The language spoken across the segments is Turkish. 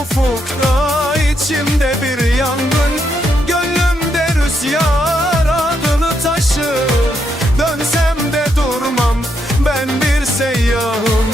ufukta içimde bir yangın. Gönlümde rüzgar adını taşır. Dönsem de durmam ben bir seyyahım.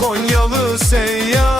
Konyalı seyyah.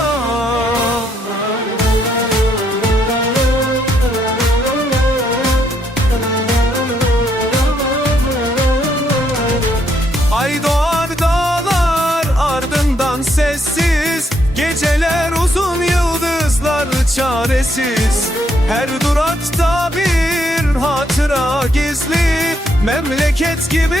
Çaresiz. Her durakta bir hatıra gizli. Memleket gibi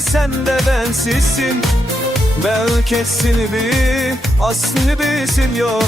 sen de bensizsin. Belki bir aslını bilsin yok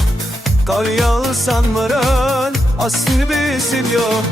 Kar yağsan varan aslını bilsin yok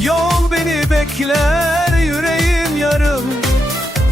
Yol beni bekler yüreğim yarım.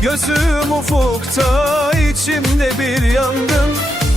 Gözüm ufukta içimde bir yangın.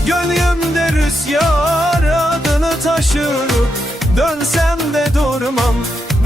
Gönlümde rüzgar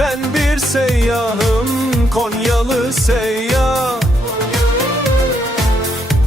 Ben bir seyyahım Konyalı seyyah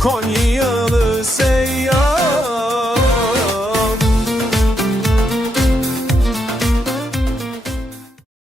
Konya